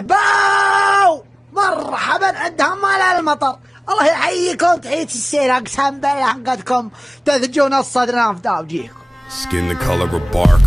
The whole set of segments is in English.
باو مرحبا عندهم على المطر. الله يحييكم تحية السير. اقسم بالله حقتكم تثجون الصدر. نافذة وجيهكم Skin the color of bark.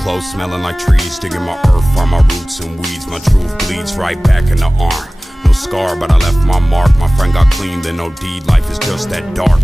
Clothes smelling like trees Digging my earth find my roots and weeds. My truth bleeds right back in the arm. No scar but I left my mark. My friend got clean then no deed. Life is just that dark.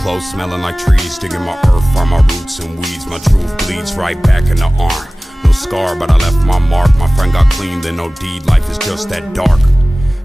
Clothes smelling like trees Digging my earth find my roots and weeds. My truth bleeds right back in the arm No scar, but I left my mark. My friend got clean, then no deed. Life is just that dark.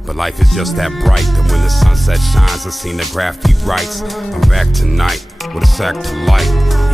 But life is just that bright that when the sunset shines, I seen the graffiti writes. I'm back tonight with a sack to light.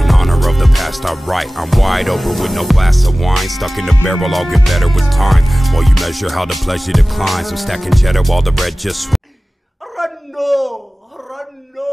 In honor of the past I write. I'm wide open with no glass of wine. Stuck in the barrel, I'll get better with time. While you measure how the pleasure declines. I'm stacking cheddar while the bread just رنو رنو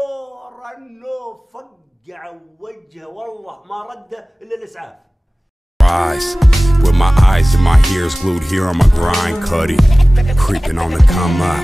رنو فقع وجهه والله ما رده الا الاسعاف rise. With my eyes and my ears glued here on my grind, cutty. Creeping on the come up.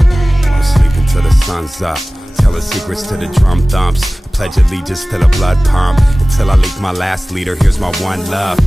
I'm sleeping till the sun's up. Telling secrets to the drum thumps. Pledge allegiance to the blood pump. Until I leak my last leader, here's my one love.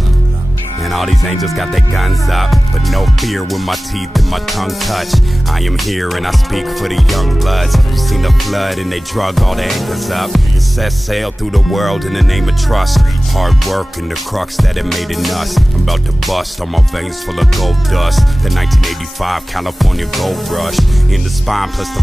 And all these angels got their guns up, but no fear when my teeth and my tongue touch. I am here and I speak for the young bloods. who seen the flood and they drug all the anchors up. Set sail through the world in the name of trust. Hard work and the crux that it made in us. I'm about to bust on my veins full of gold dust. The 1985 California gold rush in the spine plus the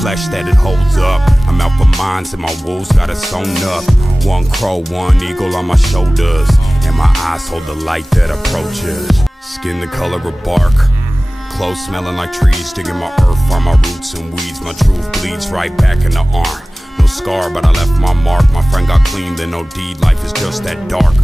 flesh that it holds up. I'm out for mines and my wolves got it sewn up. One crow, one eagle on my shoulders. And my eyes hold the light that approaches. Skin the color of bark. Clothes smelling like trees, digging my earth, find my roots and weeds. My truth bleeds right back in the arm. No scar, but I left my mark. My friend got clean, then no deed. Life is just that dark.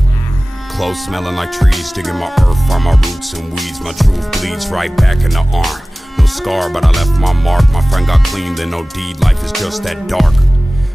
Clothes smelling like trees, digging my earth, find my roots and weeds. My truth bleeds right back in the arm. No scar, but I left my mark. My friend got clean, then no deed. Life is just that dark.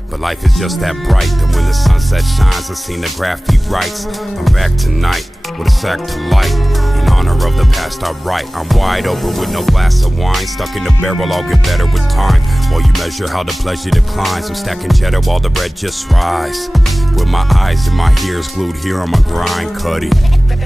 But life is just that bright that when the sunset shines, I seen the graffiti writes. I'm back tonight with a sack to light. Of the past I write. I'm wide open with no glass of wine. Stuck in the barrel, I'll get better with time. While you measure how the pleasure declines, I'm stacking cheddar while the bread just rise. With my eyes and my ears glued here on my grind, cutty.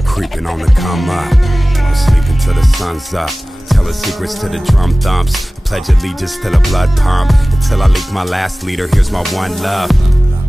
Creeping on the come up. I'm sleeping till the sun's up. Telling secrets to the drum thumps. Pledge allegiance to the blood pump. Until I leak my last leader, here's my one love.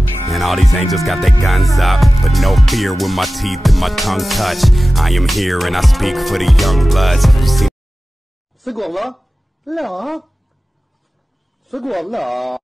And all these angels got their guns up. No fear when my teeth and my tongue touch. I am here and I speak for the young bloods. 死光了，了，死光了。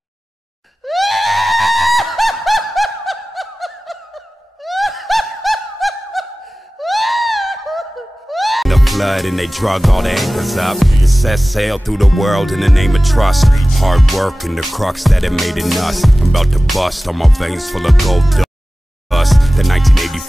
blood and they drug all the anchors up and set sail through the world in the name of trust. Hard work and the crux that it made in us. I'm about to bust all my veins full of gold dust.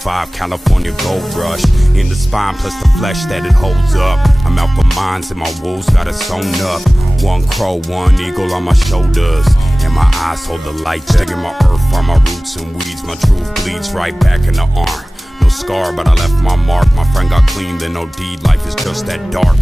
05 California gold rush. In the spine plus the flesh that it holds up. I'm out for mines and my wolves got it sewn up. One crow, one eagle on my shoulders. And my eyes hold the light, digging my earth from my roots and weeds. My truth bleeds right back in the arm. No scar, but I left my mark. My friend got clean, then no deed. Life is just that dark.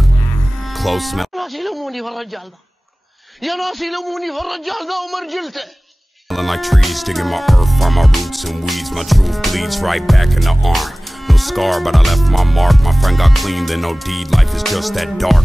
Close smell. Like trees, digging my earth from my My truth bleeds right back in the arm. No scar, but I left my mark. My friend got clean, then no deed. Life is just that dark.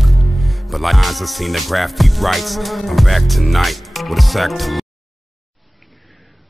But like eyes, I seen the graffiti writes. I'm back tonight with a sack to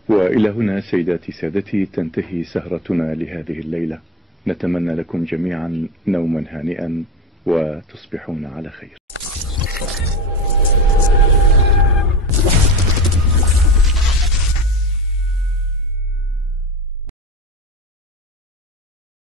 وإلى هنا سيداتي سادتي تنتهي سهرتنا لهذه الليلة نتمنى لكم جميعا نوما هانئا وتصبحون على خير